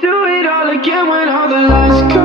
do it all again when all the lights come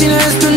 emptiness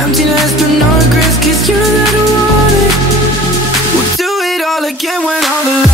emptiness, but no regrets Cause you're the one. We'll do it all again when all the